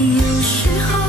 有时候